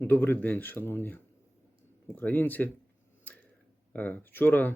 Добрий день, шановні українці. Е, Вчора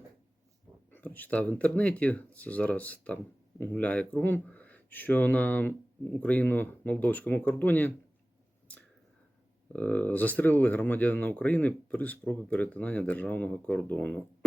прочитав в інтернеті, це зараз там гуляє кругом, що на україно-молдовському кордоні е, застрелили громадянина України при спробі перетинання державного кордону.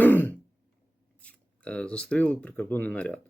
Е, прикордонний наряд.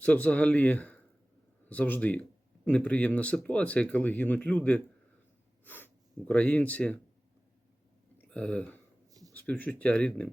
Це взагалі завжди неприємна ситуація, коли гинуть люди українці, е, співчуття рідним.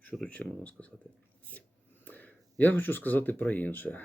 Що тут ще можна сказати? Я хочу сказати про інше.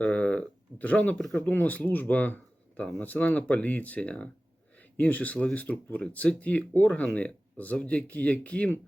Е, Державна прикордонна служба, там, Національна поліція, інші силові структури це ті органи, завдяки яким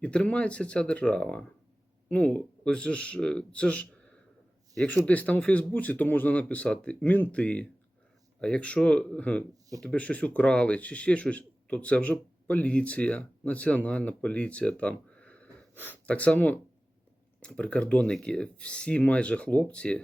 і тримається ця держава. Ну, ось ж, е, це ж, якщо десь там у Фейсбуці, то можна написати мінти. А якщо е, у тебе щось украли чи ще щось, то це вже поліція, національна поліція там. Так само прикордонники, всі майже хлопці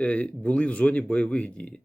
е, були в зоні бойових дій.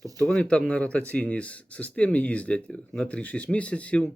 Тобто вони там на ротаційній системі їздять на 3-6 місяців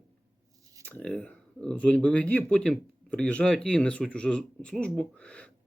е, в зоні бойових дій, потім приїжджають і несуть уже службу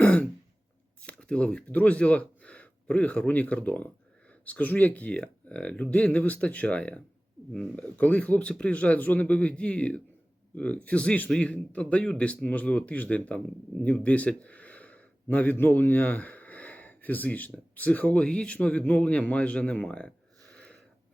в тилових підрозділах при охороні кордону. Скажу, як є, Е, людей не вистачає. Коли хлопці приїжджають з зони бойових дій, е, фізично їх дають десь, можливо, тиждень, там, днів 10 на відновлення фізичне. Психологічного відновлення майже немає.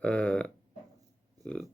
Е,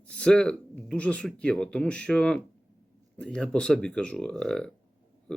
Це дуже суттєво, тому що я по собі кажу,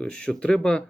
що треба.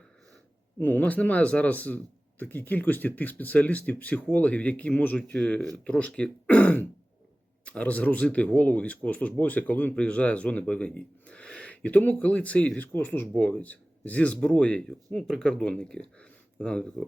Ну, у нас немає зараз такій кількості тих спеціалістів, психологів, які можуть е, трошки розгрузити голову військовослужбовця, коли він приїжджає з зони бойових дій. І тому, коли цей військовослужбовець зі зброєю, ну, прикордонники,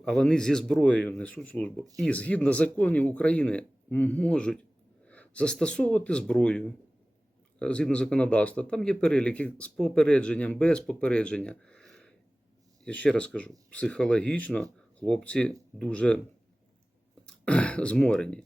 а вони зі зброєю несуть службу, і згідно законів України можуть застосовувати зброю е, згідно законодавства, там є переліки з попередженням, без попередження. Я ще раз кажу, психологічно хлопці дуже зморені.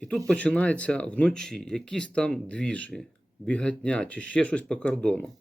І тут починається вночі якісь там двіжі, бігатня чи ще щось по кордону.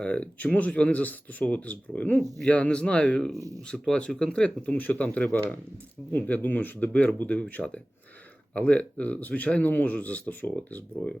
Е, Чи можуть вони застосовувати зброю? Ну, я не знаю ситуацію конкретно, тому що там треба, ну, я думаю, що ДБР буде вивчати. Але, е, звичайно, можуть застосовувати зброю.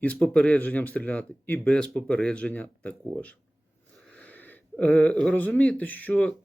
І з попередженням стріляти, і без попередження також. Е, Ви розумієте, що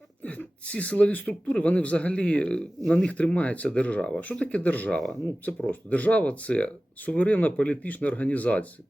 ці силові структури, вони взагалі е, на них тримається держава. Що таке держава? Ну, це просто. Держава це суверенна політична організація,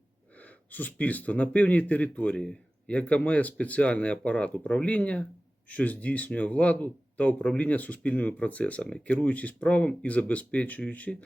суспільство на певній території, яка має спеціальний апарат управління, що здійснює владу та управління суспільними процесами, керуючись правом і забезпечуючи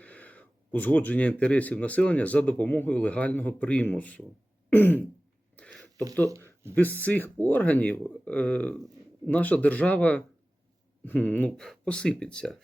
узгодження інтересів населення за допомогою легального примусу. Тобто без цих органів е, наша держава ну, посипеться.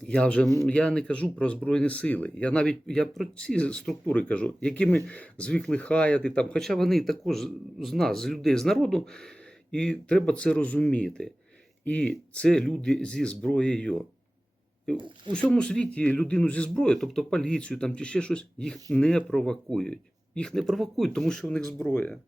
Я вже я не кажу про Збройні сили. Я навіть я про ці структури кажу, які ми звикли хаяти там, хоча вони також з нас, з людей, з народу, і треба це розуміти. І це люди зі зброєю. У всьому світі людину зі зброєю, тобто поліцію там, чи ще щось, їх не провокують. Їх не провокують, тому що в них зброя.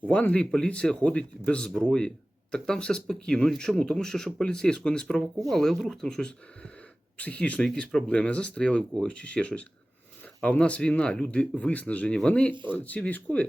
В Англії поліція ходить без зброї. Так там все спокійно. Ну чому? Тому що щоб поліцейського не спровокували, а вдруг там щось психічно, якісь проблеми, застрелив когось чи ще щось. А в нас війна, люди виснажені. Вони, ці військові,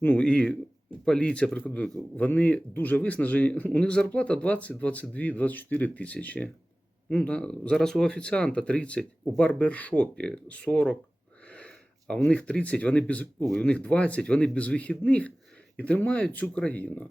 ну і поліція, вони дуже виснажені. У них зарплата 20, 22, 24 тисячі. Ну, да. Зараз у офіціанта 30, у барбершопі 40, а у них 30, вони без, у них 20, вони без вихідних і тримають цю країну.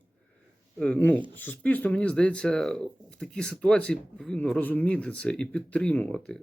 Е, Ну, суспільство, мені здається, в такій ситуації повинно розуміти це і підтримувати.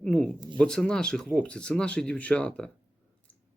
Ну, бо це наші хлопці, це наші дівчата.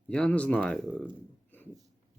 Я не знаю.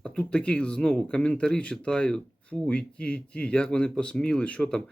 А тут такі знову коментарі читаю: фу, і ті, і ті, як вони посміли, що там.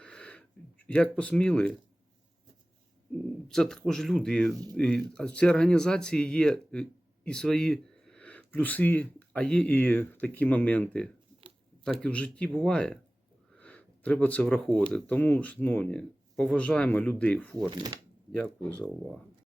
Як посміли? Це також люди. А в цій організації є е, і свої плюси, а є і такі моменти. Так і в житті буває. Треба це враховувати. Тому, шановні, поважаємо людей в формі. Дякую за увагу.